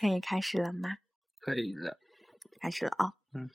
可以开始了吗？可以了。开始了啊。嗯。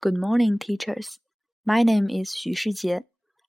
Good morning, teachers. My name is Xu Shijie.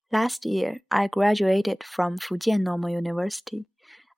Last year, I graduated from Fujian Normal University.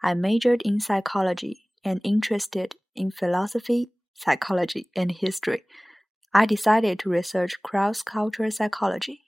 I majored in psychology and interested in philosophy, psychology, and history. I decided to research cross-cultural psychology.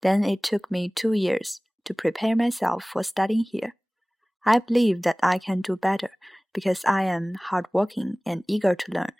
Then it took me two years to prepare myself for studying here. I believe that I can do better because I am hardworking and eager to learn.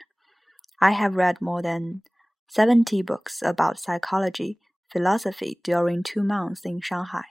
I have read more than 70 books about psychology, philosophy during two months in Shanghai.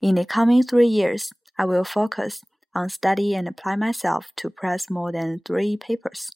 In the coming three years, I will focus on study and apply myself to press more than three papers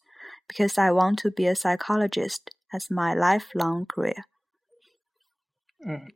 because I want to be a psychologist as my lifelong career. 嗯，